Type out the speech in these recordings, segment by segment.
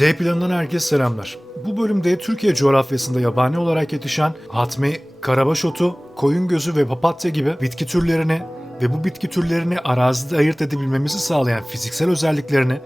D planından herkese selamlar. Bu bölümde Türkiye coğrafyasında yabani olarak yetişen hatmi, karabaş otu, koyun gözü ve papatya gibi bitki türlerini ve bu bitki türlerini arazide ayırt edebilmemizi sağlayan fiziksel özelliklerini,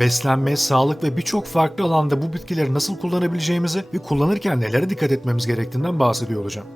beslenme, sağlık ve birçok farklı alanda bu bitkileri nasıl kullanabileceğimizi ve kullanırken nelere dikkat etmemiz gerektiğinden bahsediyor olacağım.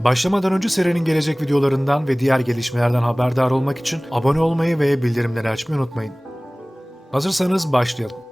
Başlamadan önce serinin gelecek videolarından ve diğer gelişmelerden haberdar olmak için abone olmayı ve bildirimleri açmayı unutmayın. Hazırsanız başlayalım.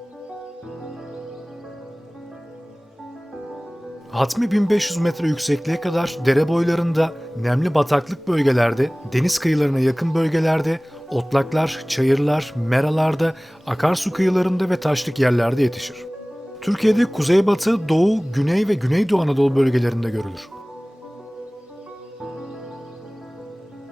Hatmi 1500 metre yüksekliğe kadar dere boylarında, nemli bataklık bölgelerde, deniz kıyılarına yakın bölgelerde, otlaklar, çayırlar, meralarda, akarsu kıyılarında ve taşlık yerlerde yetişir. Türkiye'de kuzeybatı, doğu, güney ve güneydoğu Anadolu bölgelerinde görülür.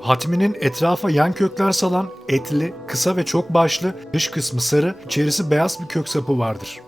Hatminin etrafa yan kökler salan, etli, kısa ve çok başlı, dış kısmı sarı, içerisi beyaz bir kök sapı vardır.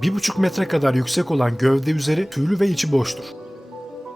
1,5 metre kadar yüksek olan gövde üzeri tüylü ve içi boştur.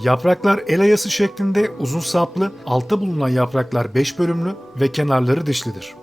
Yapraklar el ayası şeklinde uzun saplı, altta bulunan yapraklar 5 bölümlü ve kenarları dişlidir.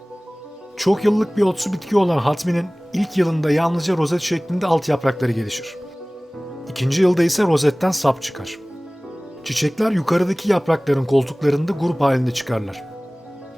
Çok yıllık bir otsu bitki olan hatminin ilk yılında yalnızca rozet şeklinde alt yaprakları gelişir. İkinci yılda ise rozetten sap çıkar. Çiçekler yukarıdaki yaprakların koltuklarında grup halinde çıkarlar.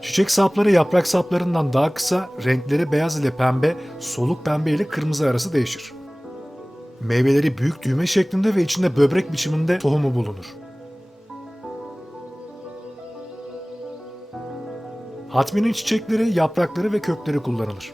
Çiçek sapları yaprak saplarından daha kısa, renkleri beyaz ile pembe, soluk pembe ile kırmızı arası değişir. Meyveleri büyük düğme şeklinde ve içinde böbrek biçiminde tohumu bulunur. Hatminin çiçekleri, yaprakları ve kökleri kullanılır.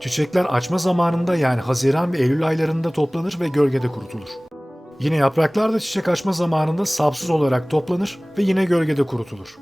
Çiçekler açma zamanında yani Haziran ve Eylül aylarında toplanır ve gölgede kurutulur. Yine yapraklar da çiçek açma zamanında sapsız olarak toplanır ve yine gölgede kurutulur.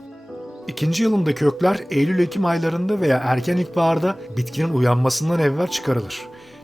İkinci yılında kökler Eylül-Ekim aylarında veya erken ilkbaharda bitkinin uyanmasından evvel çıkarılır.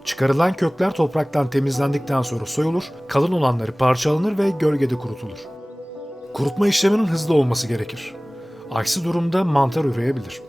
Çıkarılan kökler topraktan temizlendikten sonra soyulur, kalın olanları parçalanır ve gölgede kurutulur. Kurutma işleminin hızlı olması gerekir. Aksi durumda mantar üreyebilir.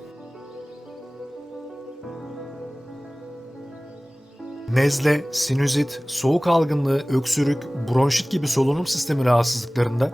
Nezle, sinüzit, soğuk algınlığı, öksürük, bronşit gibi solunum sistemi rahatsızlıklarında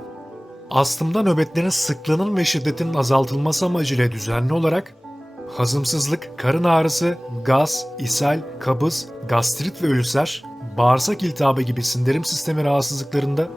astımda nöbetlerin sıklığının ve şiddetinin azaltılması amacıyla düzenli olarak hazımsızlık, karın ağrısı, gaz, ishal, kabız, gastrit ve ülser, bağırsak iltihabı gibi sindirim sistemi rahatsızlıklarında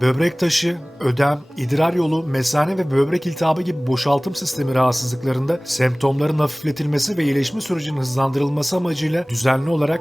böbrek taşı, ödem, idrar yolu, mesane ve böbrek iltihabı gibi boşaltım sistemi rahatsızlıklarında semptomların hafifletilmesi ve iyileşme sürecinin hızlandırılması amacıyla düzenli olarak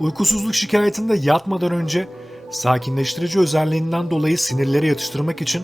uykusuzluk şikayetinde yatmadan önce sakinleştirici özelliğinden dolayı sinirleri yatıştırmak için,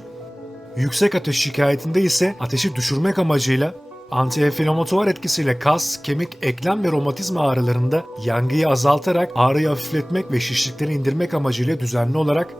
yüksek ateş şikayetinde ise ateşi düşürmek amacıyla antiinflamatuar etkisiyle kas, kemik, eklem ve romatizma ağrılarında yangıyı azaltarak ağrıyı hafifletmek ve şişlikleri indirmek amacıyla düzenli olarak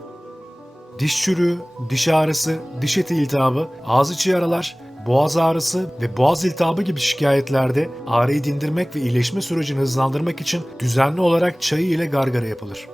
diş çürüğü, diş ağrısı, diş eti iltihabı, ağız içi yaralar, boğaz ağrısı ve boğaz iltihabı gibi şikayetlerde ağrıyı dindirmek ve iyileşme sürecini hızlandırmak için düzenli olarak çayı ile gargara yapılır.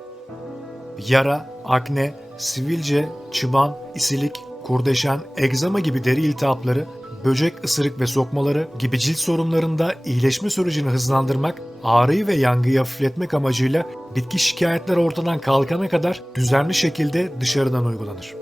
Yara, akne, sivilce, çıban, isilik, kurdeşen, egzama gibi deri iltihapları, böcek, ısırık ve sokmaları gibi cilt sorunlarında iyileşme sürecini hızlandırmak, ağrıyı ve yangıyı hafifletmek amacıyla bitki şikayetler ortadan kalkana kadar düzenli şekilde dışarıdan uygulanır.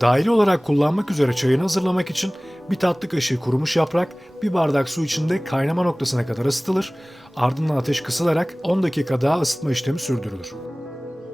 Dahili olarak kullanmak üzere çayını hazırlamak için bir tatlı kaşığı kurumuş yaprak, bir bardak su içinde kaynama noktasına kadar ısıtılır, ardından ateş kısılarak 10 dakika daha ısıtma işlemi sürdürülür.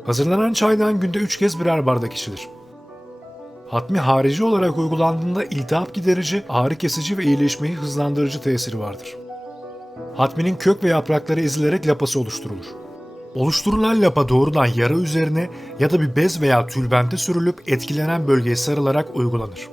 Hazırlanan çaydan günde 3 kez birer bardak içilir. Hatmi harici olarak uygulandığında iltihap giderici, ağrı kesici ve iyileşmeyi hızlandırıcı tesiri vardır. Hatminin kök ve yaprakları ezilerek lapası oluşturulur. Oluşturulan lapa doğrudan yara üzerine ya da bir bez veya tülbente sürülüp etkilenen bölgeye sarılarak uygulanır.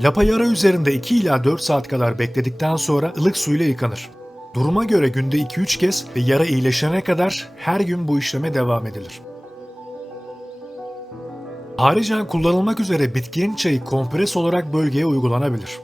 Lapa yara üzerinde 2 ila 4 saat kadar bekledikten sonra ılık suyla yıkanır. Duruma göre günde 2-3 kez ve yara iyileşene kadar her gün bu işleme devam edilir. Haricen kullanılmak üzere bitkinin çayı kompres olarak bölgeye uygulanabilir.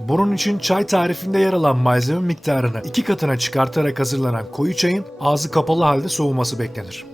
Bunun için çay tarifinde yer alan malzeme miktarını iki katına çıkartarak hazırlanan koyu çayın ağzı kapalı halde soğuması beklenir.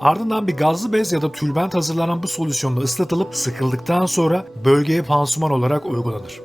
Ardından bir gazlı bez ya da tülbent hazırlanan bu solüsyonda ıslatılıp sıkıldıktan sonra bölgeye pansuman olarak uygulanır.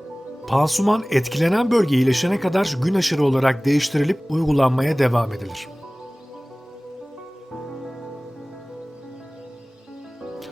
Pansuman etkilenen bölge iyileşene kadar gün aşırı olarak değiştirilip uygulanmaya devam edilir.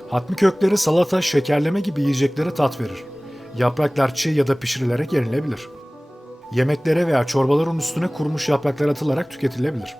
Hatmi kökleri salata, şekerleme gibi yiyeceklere tat verir. Yapraklar çiğ ya da pişirilerek yenilebilir. yemeklere veya çorbaların üstüne kurumuş yapraklar atılarak tüketilebilir.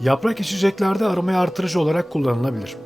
Yaprak içeceklerde aromayı artırıcı olarak kullanılabilir.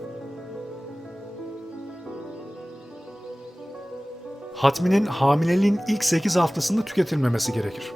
Hatminin hamileliğin ilk 8 haftasında tüketilmemesi gerekir.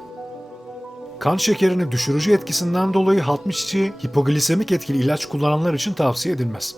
Kan şekerini düşürücü etkisinden dolayı hatmi çiçeği hipoglisemik etkili ilaç kullananlar için tavsiye edilmez.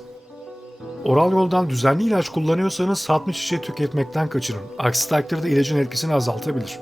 Oral yoldan düzenli ilaç kullanıyorsanız hatmi çiçeği tüketmekten kaçının. Aksi takdirde ilacın etkisini azaltabilir.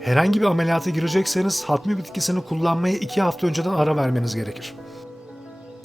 Herhangi bir ameliyata girecekseniz hatmi bitkisini kullanmaya 2 hafta önceden ara vermeniz gerekir.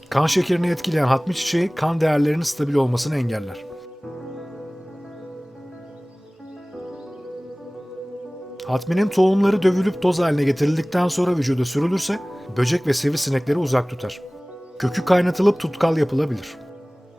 Kan şekerini etkileyen hatmi çiçeği kan değerlerinin stabil olmasını engeller. Hatminin tohumları dövülüp toz haline getirildikten sonra vücuda sürülürse böcek ve sivrisinekleri uzak tutar. Kökü kaynatılıp tutkal yapılabilir.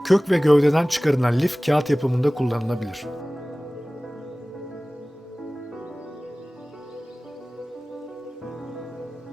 Kök ve gövdeden çıkarılan lif kağıt yapımında kullanılabilir.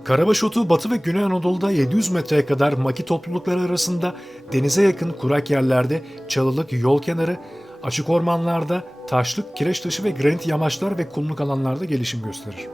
Karabaş otu Batı ve Güney Anadolu'da 700 metreye kadar maki toplulukları arasında denize yakın kurak yerlerde, çalılık yol kenarı, açık ormanlarda, taşlık, kireç taşı ve granit yamaçlar ve kumluk alanlarda gelişim gösterir.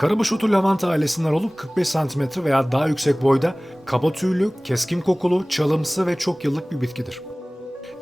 Karabaş otu lavanta ailesinden olup 45 cm veya daha yüksek boyda, kaba tüylü, keskin kokulu, çalımsı ve çok yıllık bir bitkidir.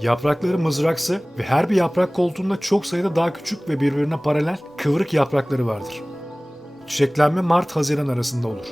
Yaprakları mızraksı ve her bir yaprak koltuğunda çok sayıda daha küçük ve birbirine paralel kıvrık yaprakları vardır. Çiçeklenme Mart-Haziran arasında olur.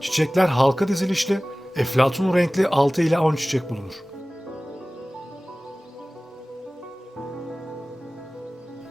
Çiçekler halka dizilişli, eflatun renkli 6 ile 10 çiçek bulunur.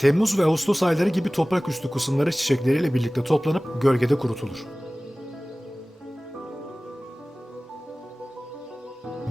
Temmuz ve Ağustos ayları gibi toprak üstü kısımları çiçekleriyle birlikte toplanıp gölgede kurutulur.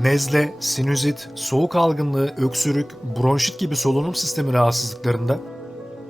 Nezle, sinüzit, soğuk algınlığı, öksürük, bronşit gibi solunum sistemi rahatsızlıklarında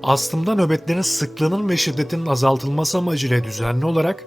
astımda nöbetlerin sıklığının ve şiddetinin azaltılması amacıyla düzenli olarak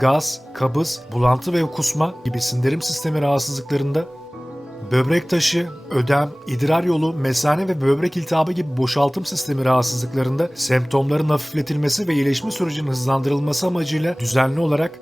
gaz, kabız, bulantı ve kusma gibi sindirim sistemi rahatsızlıklarında böbrek taşı, ödem, idrar yolu, mesane ve böbrek iltihabı gibi boşaltım sistemi rahatsızlıklarında semptomların hafifletilmesi ve iyileşme sürecinin hızlandırılması amacıyla düzenli olarak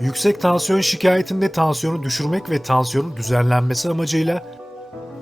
yüksek tansiyon şikayetinde tansiyonu düşürmek ve tansiyonun düzenlenmesi amacıyla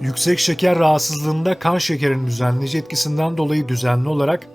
yüksek şeker rahatsızlığında kan şekerinin düzenleyici etkisinden dolayı düzenli olarak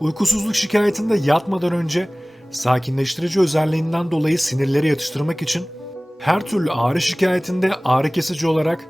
uykusuzluk şikayetinde yatmadan önce sakinleştirici özelliğinden dolayı sinirleri yatıştırmak için her türlü ağrı şikayetinde ağrı kesici olarak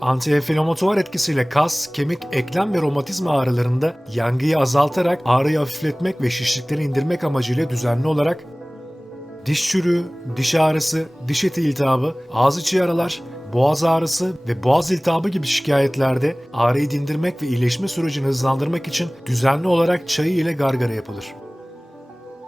antiinflamatuar etkisiyle kas, kemik, eklem ve romatizma ağrılarında yangıyı azaltarak ağrıyı hafifletmek ve şişlikleri indirmek amacıyla düzenli olarak diş çürüğü, diş ağrısı, diş eti iltihabı, ağız içi yaralar, boğaz ağrısı ve boğaz iltihabı gibi şikayetlerde ağrıyı dindirmek ve iyileşme sürecini hızlandırmak için düzenli olarak çayı ile gargara yapılır.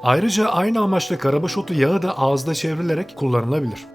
Ayrıca aynı amaçla karabaş otu yağı da ağızda çevrilerek kullanılabilir.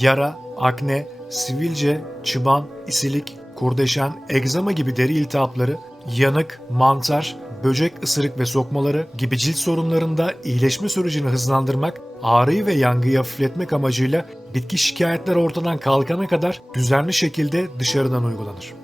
Yara, akne, sivilce, çıban, isilik, kurdeşen, egzama gibi deri iltihapları, yanık, mantar, böcek ısırık ve sokmaları gibi cilt sorunlarında iyileşme sürecini hızlandırmak, ağrıyı ve yangıyı hafifletmek amacıyla bitki şikayetler ortadan kalkana kadar düzenli şekilde dışarıdan uygulanır.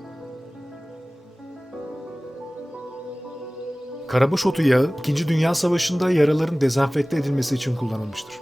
Karabaş otu yağı 2. Dünya Savaşı'nda yaraların dezenfekte edilmesi için kullanılmıştır.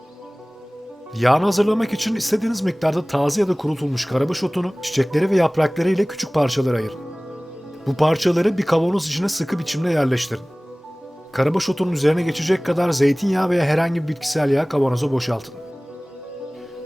Yağını hazırlamak için istediğiniz miktarda taze ya da kurutulmuş karabaş otunu çiçekleri ve yaprakları ile küçük parçalara ayırın. Bu parçaları bir kavanoz içine sıkı biçimde yerleştirin. Karabaş otunun üzerine geçecek kadar zeytinyağı veya herhangi bir bitkisel yağ kavanoza boşaltın.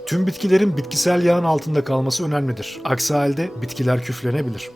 Tüm bitkilerin bitkisel yağın altında kalması önemlidir. Aksi halde bitkiler küflenebilir.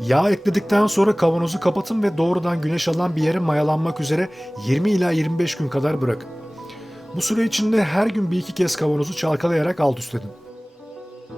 Yağ ekledikten sonra kavanozu kapatın ve doğrudan güneş alan bir yere mayalanmak üzere 20 ila 25 gün kadar bırakın. Bu süre içinde her gün bir iki kez kavanozu çalkalayarak alt üst edin.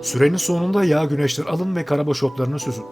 Sürenin sonunda yağ güneşten alın ve karabaş otlarını süzün.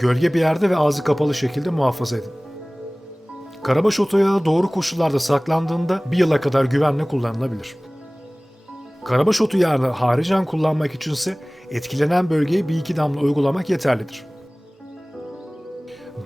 Gölge bir yerde ve ağzı kapalı şekilde muhafaza edin. Karabaş otu yağı doğru koşullarda saklandığında bir yıla kadar güvenle kullanılabilir. Karabaş otu yağını haricen kullanmak içinse etkilenen bölgeye bir iki damla uygulamak yeterlidir.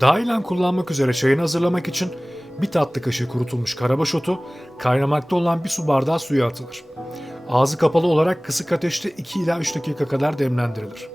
Dahilen kullanmak üzere çayını hazırlamak için bir tatlı kaşığı kurutulmuş karabaş otu kaynamakta olan bir su bardağı suya atılır. Ağzı kapalı olarak kısık ateşte 2 ila 3 dakika kadar demlendirilir.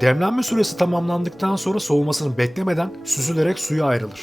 Demlenme süresi tamamlandıktan sonra soğumasını beklemeden süzülerek suya ayrılır.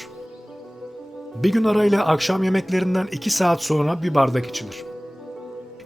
Bir gün arayla akşam yemeklerinden 2 saat sonra bir bardak içilir.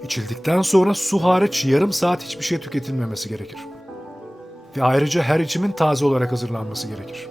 İçildikten sonra su hariç yarım saat hiçbir şey tüketilmemesi gerekir. ve ayrıca her içimin taze olarak hazırlanması gerekir.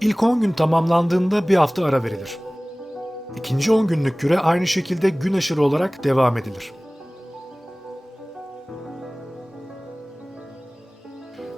İlk 10 gün tamamlandığında bir hafta ara verilir. İkinci 10 günlük küre aynı şekilde gün aşırı olarak devam edilir.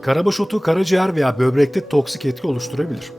Karabaş otu karaciğer veya böbrekte toksik etki oluşturabilir.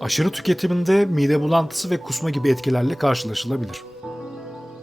Aşırı tüketiminde mide bulantısı ve kusma gibi etkilerle karşılaşılabilir.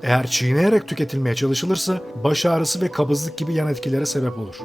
Eğer çiğneyerek tüketilmeye çalışılırsa baş ağrısı ve kabızlık gibi yan etkilere sebep olur.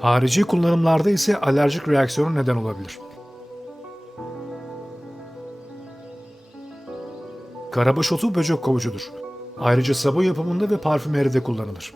Harici kullanımlarda ise alerjik reaksiyona neden olabilir. Karabaş otu böcek kovucudur. Ayrıca sabun yapımında ve parfümeride kullanılır.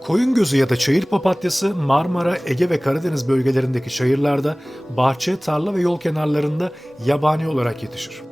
Koyun gözü ya da çayır papatyası Marmara, Ege ve Karadeniz bölgelerindeki çayırlarda, bahçe, tarla ve yol kenarlarında yabani olarak yetişir.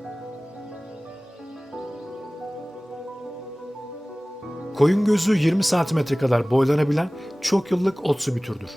Koyun gözü 20 cm kadar boylanabilen çok yıllık otsu bir türdür.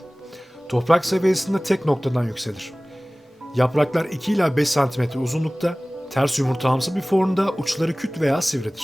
Toprak seviyesinde tek noktadan yükselir. Yapraklar 2 ila 5 cm uzunlukta, ters yumurtamsı bir formda, uçları küt veya sivridir.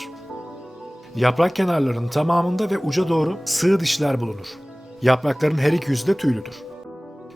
Yaprak kenarlarının tamamında ve uca doğru sığ dişler bulunur. Yaprakların her iki yüzü de tüylüdür.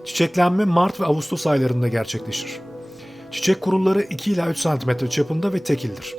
Çiçeklenme Mart ve Ağustos aylarında gerçekleşir. Çiçek kurulları 2 ila 3 cm çapında ve tekildir.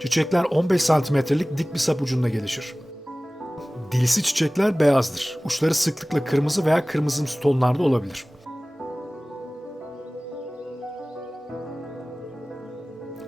Çiçekler 15 cm'lik dik bir sap ucunda gelişir. Dilsi çiçekler beyazdır. Uçları sıklıkla kırmızı veya kırmızımsı tonlarda olabilir.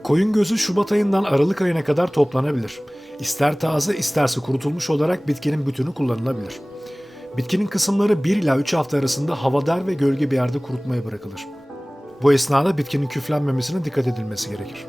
Koyun gözü Şubat ayından Aralık ayına kadar toplanabilir. İster taze isterse kurutulmuş olarak bitkinin bütünü kullanılabilir. Bitkinin kısımları 1 ila 3 hafta arasında havadar ve gölge bir yerde kurutmaya bırakılır. Bu esnada bitkinin küflenmemesine dikkat edilmesi gerekir.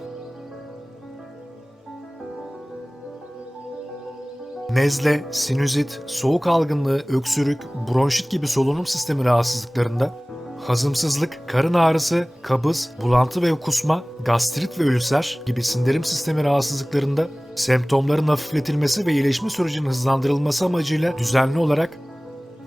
Nezle, sinüzit, soğuk algınlığı, öksürük, bronşit gibi solunum sistemi rahatsızlıklarında hazımsızlık, karın ağrısı, kabız, bulantı ve kusma, gastrit ve ülser gibi sindirim sistemi rahatsızlıklarında semptomların hafifletilmesi ve iyileşme sürecinin hızlandırılması amacıyla düzenli olarak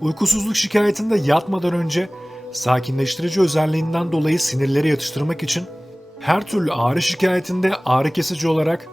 uykusuzluk şikayetinde yatmadan önce sakinleştirici özelliğinden dolayı sinirleri yatıştırmak için her türlü ağrı şikayetinde ağrı kesici olarak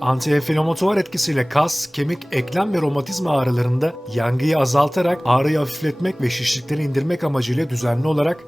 Antienflamatuar etkisiyle kas, kemik, eklem ve romatizma ağrılarında yangıyı azaltarak ağrıyı hafifletmek ve şişlikleri indirmek amacıyla düzenli olarak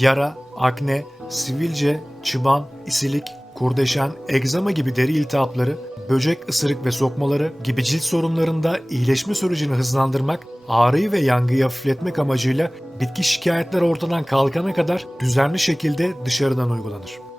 yara, akne, sivilce, çıban, isilik, kurdeşen, egzama gibi deri iltihapları, böcek, ısırık ve sokmaları gibi cilt sorunlarında iyileşme sürecini hızlandırmak, ağrıyı ve yangıyı hafifletmek amacıyla bitki şikayetler ortadan kalkana kadar düzenli şekilde dışarıdan uygulanır.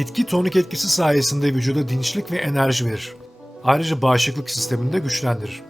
Bitki tonik etkisi sayesinde vücuda dinçlik ve enerji verir. Ayrıca bağışıklık sistemini de güçlendirir.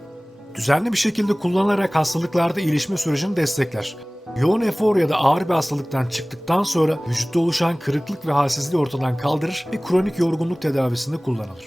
Düzenli bir şekilde kullanılarak hastalıklarda iyileşme sürecini destekler. Yoğun efor ya da ağır bir hastalıktan çıktıktan sonra vücutta oluşan kırıklık ve halsizliği ortadan kaldırır ve kronik yorgunluk tedavisinde kullanılır.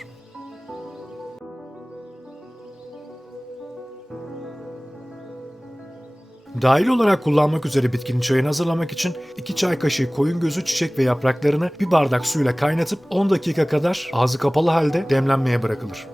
Dahil olarak kullanmak üzere bitkinin çayını hazırlamak için 2 çay kaşığı koyun gözü çiçek ve yapraklarını bir bardak suyla kaynatıp 10 dakika kadar ağzı kapalı halde demlenmeye bırakılır.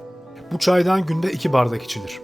Bu çaydan günde 2 bardak içilir.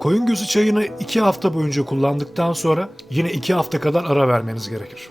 Koyun gözü çayını 2 hafta boyunca kullandıktan sonra yine 2 hafta kadar ara vermeniz gerekir.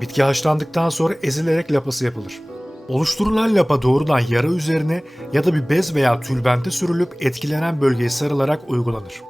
Bitki haşlandıktan sonra ezilerek lapası yapılır. Oluşturulan lapa doğrudan yara üzerine ya da bir bez veya tülbente sürülüp etkilenen bölgeye sarılarak uygulanır.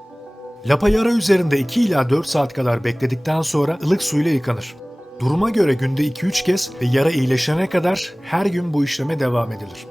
Lapa yara üzerinde 2 ila 4 saat kadar bekledikten sonra ılık suyla yıkanır. Duruma göre günde 2-3 kez ve yara iyileşene kadar her gün bu işleme devam edilir.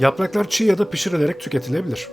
Yapraklar çiğ ya da pişirilerek tüketilebilir.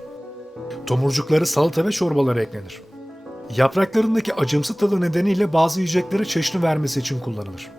Tomurcukları salata ve çorbalara eklenir. Yapraklarındaki acımsı tadı nedeniyle bazı yiyeceklere çeşni vermesi için kullanılır.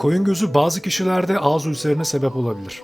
Koyun gözü bazı kişilerde ağız ülserine sebep olabilir.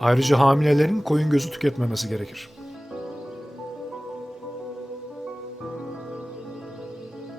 Ayrıca hamilelerin koyun gözü tüketmemesi gerekir.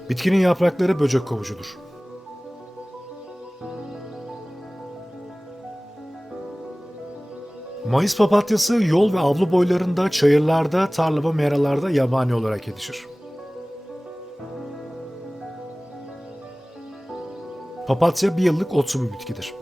Bitkinin yaprakları böcek kovucudur. Mayıs papatyası yol ve avlu boylarında, çayırlarda, tarla ve meralarda yabani olarak yetişir. Papatya bir yıllık otsu bir bitkidir.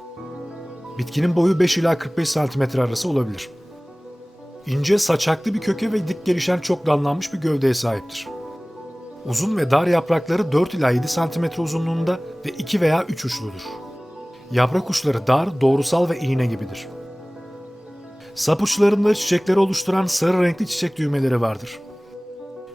Bitkinin boyu 5 ila 45 cm arası olabilir. İnce, saçaklı bir köke ve dik gelişen çok dallanmış bir gövdeye sahiptir. Uzun ve dar yaprakları 4 ila 7 cm uzunluğunda ve 2 veya 3 uçludur. Yaprak uçları dar, doğrusal ve iğne gibidir. Sap uçlarında çiçekleri oluşturan sarı renkli çiçek düğmeleri vardır.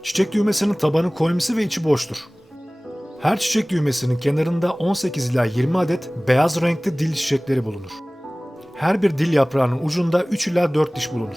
Çiçek düğmesinin tabanı konimsi ve içi boştur. Her çiçek düğmesinin kenarında 18 ila 20 adet beyaz renkli dil çiçekleri bulunur. Her bir dil yaprağının ucunda 3 ila 4 diş bulunur.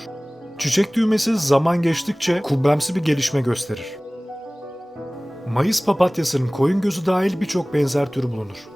Çiçek düğmesi zaman geçtikçe kubbemsi bir gelişme gösterir. Mayıs papatyasının koyun gözü dahil birçok benzer türü bulunur.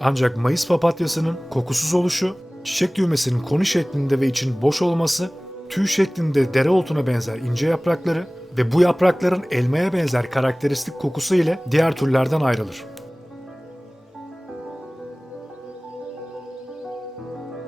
Ancak Mayıs papatyasının kokusuz oluşu, çiçek düğmesinin koni şeklinde ve için boş olması, tüy şeklinde dereotuna benzer ince yaprakları ve bu yaprakların elmaya benzer karakteristik kokusu ile diğer türlerden ayrılır.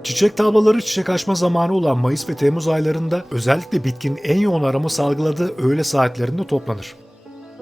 Çiçek tablaları çiçek açma zamanı olan Mayıs ve Temmuz aylarında özellikle bitkinin en yoğun aroma salgıladığı öğle saatlerinde toplanır.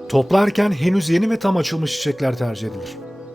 Toplarken henüz yeni ve tam açılmış çiçekler tercih edilir.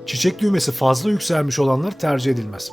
Çiçek düğmesi fazla yükselmiş olanlar tercih edilmez.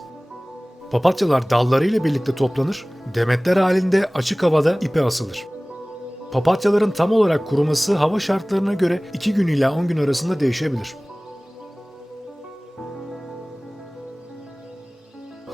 Papatyalar dallarıyla birlikte toplanır, demetler halinde açık havada ipe asılır. Papatyaların tam olarak kuruması hava şartlarına göre 2 gün ila 10 gün arasında değişebilir.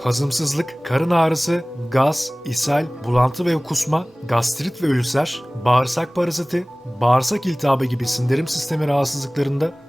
Hazımsızlık, karın ağrısı, gaz, ishal, bulantı ve kusma, gastrit ve ülser, bağırsak paraziti, bağırsak iltihabı gibi sindirim sistemi rahatsızlıklarında,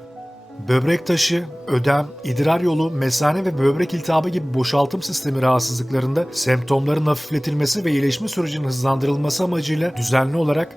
böbrek taşı, ödem, idrar yolu, mesane ve böbrek iltihabı gibi boşaltım sistemi rahatsızlıklarında semptomların hafifletilmesi ve iyileşme sürecinin hızlandırılması amacıyla düzenli olarak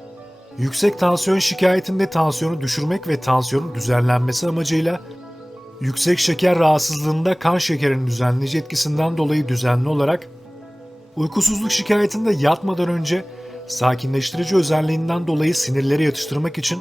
yüksek tansiyon şikayetinde tansiyonu düşürmek ve tansiyonun düzenlenmesi amacıyla yüksek şeker rahatsızlığında kan şekerinin düzenleyici etkisinden dolayı düzenli olarak, uykusuzluk şikayetinde yatmadan önce sakinleştirici özelliğinden dolayı sinirleri yatıştırmak için,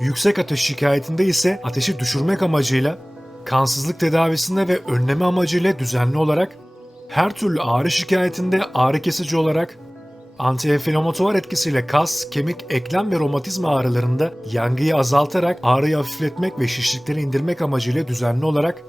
yüksek ateş şikayetinde ise ateşi düşürmek amacıyla, kansızlık tedavisinde ve önleme amacıyla düzenli olarak, her türlü ağrı şikayetinde ağrı kesici olarak, Antienflamatuar etkisiyle kas, kemik, eklem ve romatizma ağrılarında yangıyı azaltarak ağrıyı hafifletmek ve şişlikleri indirmek amacıyla düzenli olarak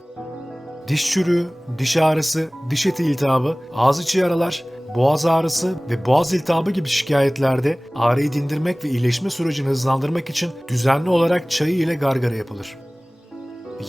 diş çürüğü, diş ağrısı, diş eti iltihabı, ağız içi yaralar, boğaz ağrısı ve boğaz iltihabı gibi şikayetlerde ağrıyı dindirmek ve iyileşme sürecini hızlandırmak için düzenli olarak çayı ile gargara yapılır.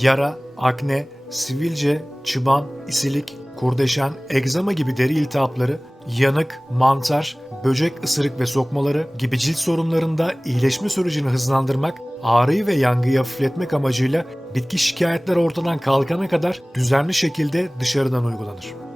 Yara, akne, sivilce, çıban, isilik, kurdeşen, egzama gibi deri iltihapları yanık, mantar, böcek ısırık ve sokmaları gibi cilt sorunlarında iyileşme sürecini hızlandırmak, ağrıyı ve yangıyı hafifletmek amacıyla bitki şikayetler ortadan kalkana kadar düzenli şekilde dışarıdan uygulanır.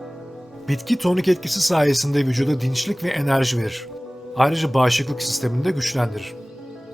Bitki tonik etkisi sayesinde vücuda dinçlik ve enerji verir. Ayrıca bağışıklık sistemini de güçlendirir.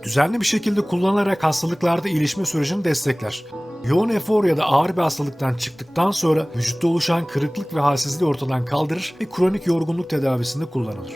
Düzenli bir şekilde kullanarak hastalıklarda iyileşme sürecini destekler. Yoğun efor ya da ağır bir hastalıktan çıktıktan sonra vücutta oluşan kırıklık ve halsizliği ortadan kaldırır ve kronik yorgunluk tedavisinde kullanılır.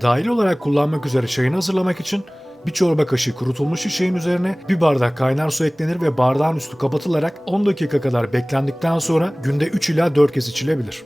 Dahil olarak kullanmak üzere çayını hazırlamak için bir çorba kaşığı kurutulmuş çiçeğin üzerine bir bardak kaynar su eklenir ve bardağın üstü kapatılarak 10 dakika kadar beklendikten sonra günde 3 ila 4 kez içilebilir.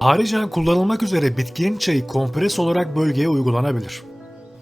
Ayrıca kullanılmak üzere bitkinin çayı kompres olarak bölgeye uygulanabilir.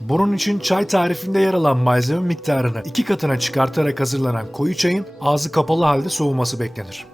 Bunun için çay tarifinde yer alan malzeme miktarını iki katına çıkartarak hazırlanan koyu çayın ağzı kapalı halde soğuması beklenir.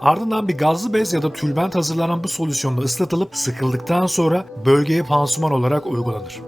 Ardından bir gazlı bez ya da tülbent hazırlanan bu solüsyonda ıslatılıp sıkıldıktan sonra bölgeye pansuman olarak uygulanır.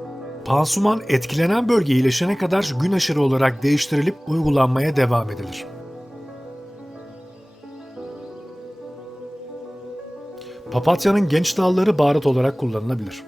Pansuman etkilenen bölge iyileşene kadar gün aşırı olarak değiştirilip uygulanmaya devam edilir. Papatyanın genç dalları baharat olarak kullanılabilir.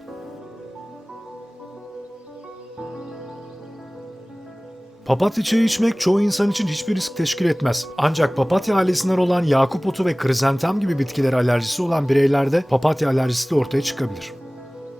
Papatya çayı içmek çoğu insan için hiçbir risk teşkil etmez. Ancak papatya ailesinden olan yakup otu ve krizantem gibi bitkiler alerjisi olan bireylerde papatya alerjisi de ortaya çıkabilir.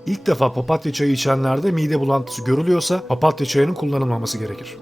İlk defa papatya çayı içenlerde mide bulantısı görülüyorsa papatya çayının kullanılmaması gerekir.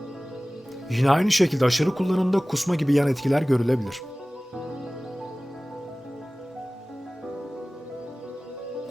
Yine aynı şekilde aşırı kullanımda kusma gibi yan etkiler görülebilir.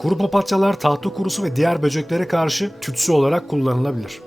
Kuru papatyalar tahta kurusu ve diğer böceklere karşı tütsü olarak kullanılabilir.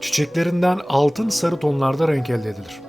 Çiçeklerinden altın sarı tonlarda renk elde edilir.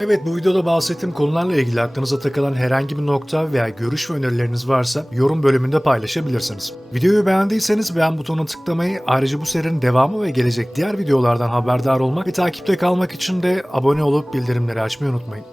Evet bu videoda bahsettiğim konularla ilgili aklınıza takılan herhangi bir nokta veya görüş ve önerileriniz varsa yorum bölümünde paylaşabilirsiniz. Videoyu beğendiyseniz beğen butonuna tıklamayı ayrıca bu serinin devamı ve gelecek diğer videolardan haberdar olmak ve takipte kalmak için de abone olup bildirimleri açmayı unutmayın.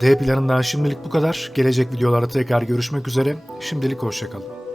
D planından şimdilik bu kadar. Gelecek videolarda tekrar görüşmek üzere. Şimdilik hoşçakalın.